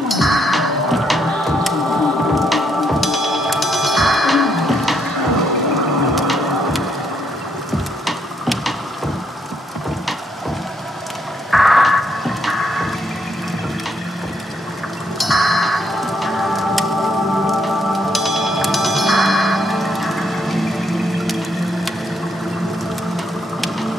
Wow.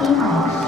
你好。